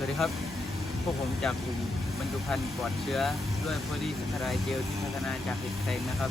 สวัสดีครับ พวกผมจากกลุ่มบรรจุภัณฑ์ปลอดเชื้อ ด้วยโพลีสัครายเจลที่พัฒนาจากเห็ดแครงนะครับ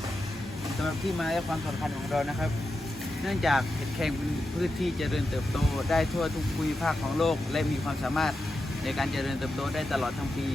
สำหรับที่มาและความสำคัญของเรานะครับ เนื่องจากเห็ดแครงเป็นพืชที่เจริญเติบโตได้ทั่วทุกภูมิภาคของโลก และมีความสามารถในการเจริญเติบโตได้ตลอดทั้งปี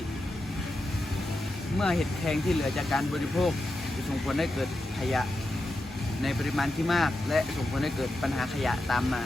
เมื่อเห็ดแครงที่เหลือจากการบริโภคจะส่งผลให้เกิดขยะ ในปริมาณที่มาก และส่งผลให้เกิดปัญหาขยะตามมา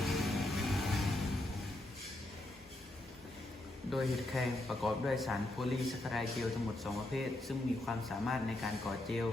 โดยเห็ดแครงประกอบด้วยสารโพลีแซคคารายเจลทั้งหมด 2 ประเภท ซึ่งมีความสามารถในการก่อเจล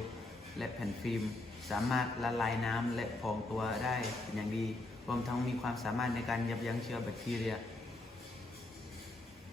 และแผ่นฟิล์ม สามารถละลายน้ำและพองตัวได้เป็นอย่างดี รวมทั้งมีความสามารถในการยับยั้งเชื้อแบคทีเรีย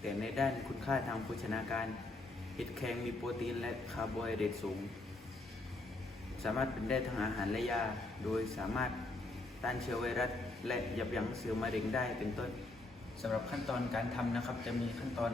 แต่ในด้านคุณค่าทางโภชนาการ เห็ดแครงมีโปรตีนและคาร์โบไฮเดรตสูง สามารถเป็นได้ทั้งอาหารและยา โดยสามารถต้านเชื้อไวรัสและยับยั้งเชื้อมะเร็งได้เป็นต้น สำหรับขั้นตอนการทำนะครับ จะมีขั้นตอน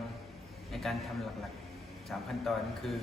ในการทำหลักๆ 3 ขั้นตอนคือ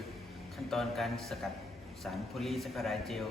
ขั้นตอนการสกัดสารโพลีแซคคารเจล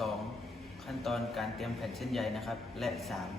2. ขั้นตอนการเตรียมแผ่นเส้นใยนะครับ และ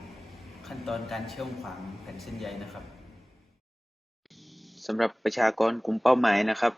3. ขั้นตอนการเชื่อมขวางแผ่นเส้นใยนะครับสำหรับประชากรกลุ่มเป้าหมายนะครับ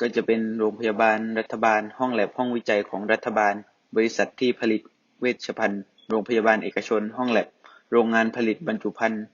ก็จะเป็นโรงพยาบาลรัฐบาล ห้องแลบห้องวิจัยของรัฐบาล บริษัทที่ผลิตเวชภัณฑ์ โรงพยาบาลเอกชน ห้องแลบ โรงงานผลิตบรรจุภัณฑ์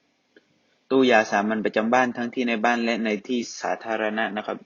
ตู้ยาสามัญประจำบ้านทั้งที่ในบ้านและในที่สาธารณะนะครับ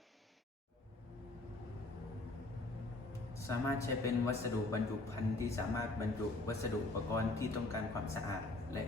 สามารถใช้เป็นวัสดุบรรจุภัณฑ์ที่สามารถบรรจุวัสดุอุปกรณ์ที่ต้องการความสะอาดและ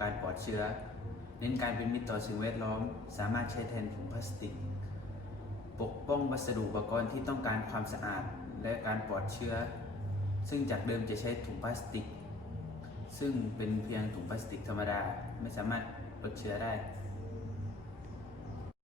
การปลอดเชื้อ เน้นการเป็นมิตรต่อสิ่งแวดล้อม สามารถใช้แทนถุงพลาสติก ปกป้องวัสดุอุปกรณ์ที่ต้องการความสะอาดและการปลอดเชื้อ ซึ่งจากเดิมจะใช้ถุงพลาสติก ซึ่งเป็นเพียงถุงพลาสติกธรรมดาไม่สามารถลดเชื้อได้